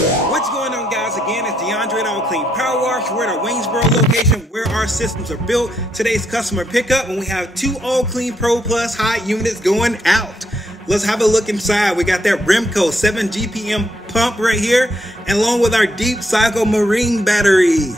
What's going on guys? Again, it's DeAndre at All Clean Power Wash. We're at our Waynesboro location where our systems are built. Today's customer pickup and we have two All Clean Pro Plus high units going out. Let's have a look inside. We got that Remco 7 GPM pump right here and along with our deep cycle marine battery.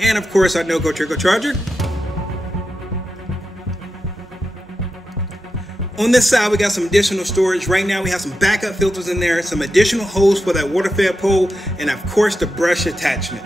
And of course our NOCO trickle charger. On this side, we got some additional storage. Right now, we have some backup filters in there, some additional hose for that water fed pole, and of course, the brush attachment.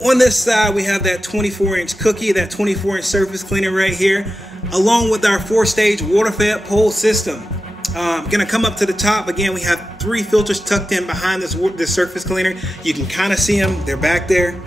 On this side, we have that 24 inch cookie, that 24 inch surface cleaner right here, along with our four stage water fed pole system. Um, gonna come up to the top again. We have three filters tucked in behind this this surface cleaner. You can kind of see them; they're back there.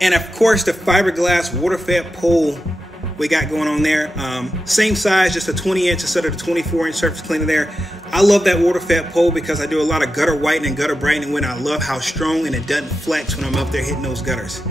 And of course, the fiberglass water-fed pole we got going on there. Um, same size, just a 20 inch instead of the 24 inch surface cleaner there. I love that water-fed pole because I do a lot of gutter whitening, and gutter brightening when I love how strong and it doesn't flex when I'm up there hitting those gutters.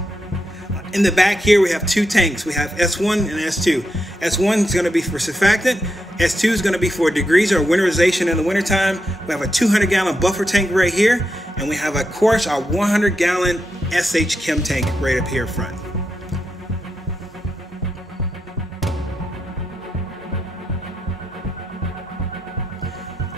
In the back here, we have two tanks. We have S1 and S2. S1 is going to be for surfactant. S2 is going to be for degreaser or winterization in the wintertime. We have a 200 gallon buffer tank right here. And we have, of course, our 100 gallon SH Chem tank right up here front.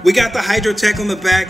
We got the Hydrotek on the back.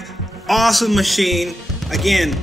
Awesome machine. Again,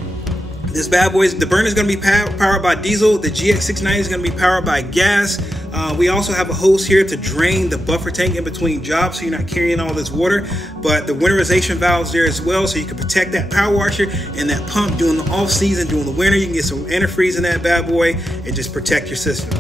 this bad boy, the burner is going to be powered by diesel. The GX690 is going to be powered by gas. Uh, we also have a hose here to drain the buffer tank in between jobs so you're not carrying all this water. But the winterization valves there as well so you can protect that power washer and that pump during the off season, during the winter. You can get some antifreeze in that bad boy and just protect your system.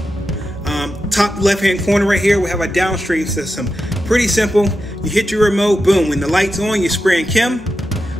Um, top left hand corner right here, we have a downstream system. Pretty simple. You hit your remote, boom. When the light's on, you're spraying chem.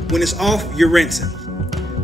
When it's off, you're rinsing.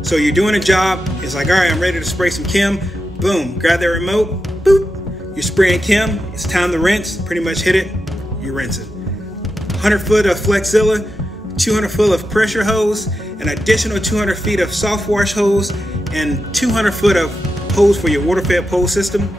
So you're doing a job, it's like, all right, I'm ready to spray some chem. Boom, grab that remote, boop, you're spraying chem, it's time to rinse, pretty much hit it, you rinse it. 100 foot of Flexzilla, 200 foot of pressure hose, an additional 200 feet of soft wash hose, and 200 foot of hose for your water fed pole system.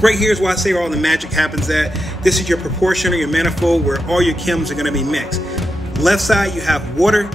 Right here is why I say all the magic happens at. This is your proportion or your manifold where all your chems are gonna be mixed. Left side, you have water,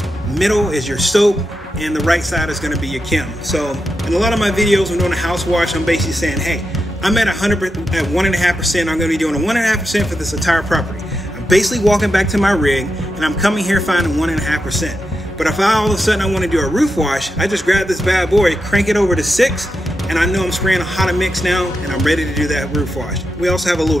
middle is your soap, and the right side is gonna be your chem. So in a lot of my videos when doing a house wash, I'm basically saying, hey, I'm at 100 at one and a half percent. I'm going to be doing a one and a half percent for this entire property. I'm basically walking back to my rig and I'm coming here finding one and a half percent. But if I all of a sudden I want to do a roof wash, I just grab this bad boy, crank it over to six, and I know I'm spraying a hotter mix now, and I'm ready to do that roof wash. We also have a little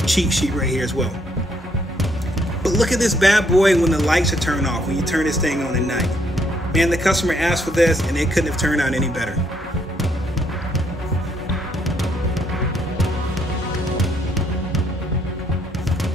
cheat sheet right here as well. But look at this bad boy when the lights are turned off, when you turn this thing on at night. Man, the customer asked for this, and it couldn't have turned out any better.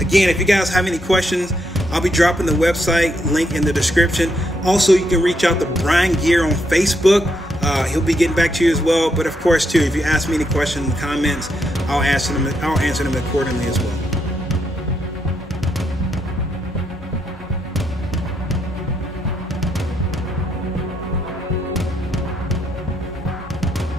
Again, if you guys have any questions, I'll be dropping the website link in the description. Also, you can reach out to Brian Gear on Facebook. Uh, he'll be getting back to you as well. But of course, too, if you ask me any questions in the comments, I'll answer them. I'll answer them accordingly as well.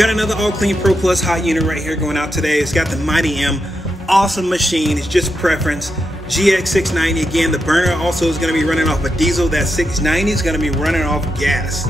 Got another All Clean Pro Plus hot unit right here going out today. It's got the Mi-T-M. Awesome machine. It's just preference. GX690 again. The burner also is going to be running off a diesel. That 690 is going to be running off gas.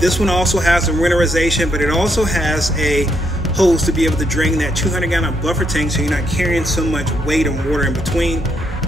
This one also has some winterization, but it also has a hose to be able to drain that 200 gallon buffer tank so you're not carrying so much weight and water in between.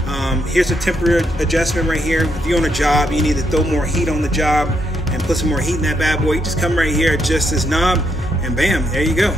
Um, here's a temporary adjustment right here. If you're on a job, you need to throw more heat on the job and put some more heat in that bad boy. You just come right here, adjust this knob, and bam, there you go.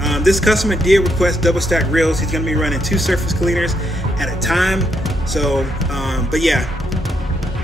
Um, this customer did request double stack reels. He's gonna be running two surface cleaners at a time. So, um, but yeah,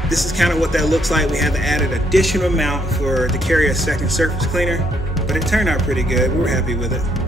this is kind of what that looks like. We had to add an additional amount for to carry a second surface cleaner, but it turned out pretty good. We're happy with it.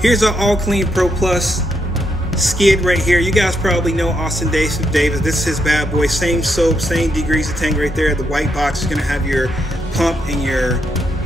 Here's our All Clean Pro Plus skid right here. You guys probably know Austin Davis. This is his bad boy. Same soap, same degrees of tank right there. The white box is going to have your pump and your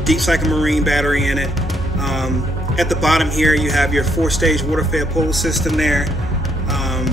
deep cycle marine battery in it. Um, At the bottom here, you have your four-stage water-fed pole system there. Um,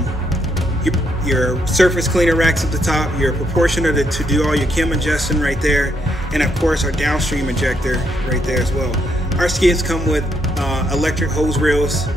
your, your, surface cleaner racks at the top, your proportioner to, to do all your chem ingestion right there, and of course our downstream injector right there as well. Our skids come with uh, electric hose reels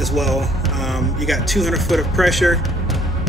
as well. Um, you got 200 foot of pressure,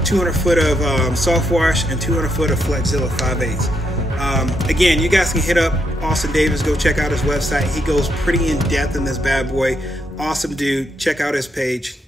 200 foot of um, soft wash, and 200 foot of Flexzilla 5 8 um, again, you guys can hit up Austin Davis. Go check out his website. He goes pretty in depth in this bad boy. Awesome dude. Check out his page.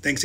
Thanks again.